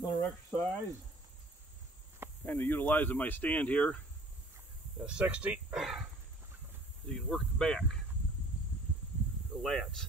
Another exercise. Kind of utilizing my stand here. Uh, A 60. So You can work the back, the lats.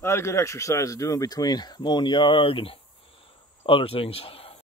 A lot of good exercise to do in between mowing the yard and other things.